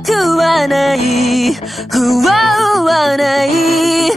くはない。不安はない。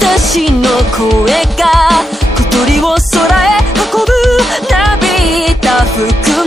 私の声が小鳥を空へ運ぶなびいた服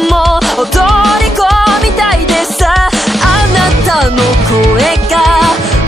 も踊り子みたいでさ。あなたの声が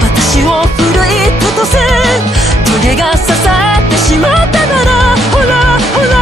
私を奮い立たせトゲが刺さってしまったならほらほら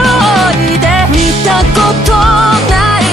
おいで見たことない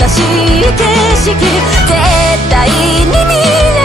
新しい景色絶対に見れる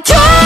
最強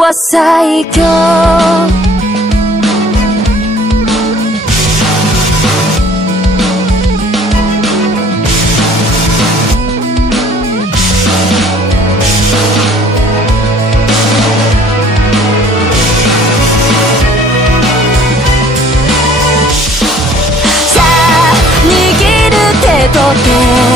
は最強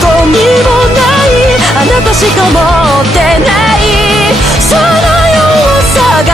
どこにもないあなたしか持ってないその弱さが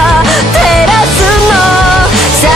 照らすの最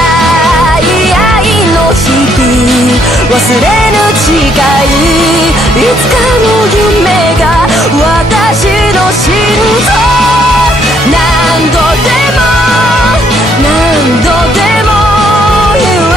愛の日々忘れぬ誓いいつかの夢が私の心臓何度でも何度でも言わ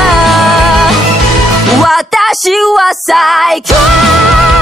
私は最強あなた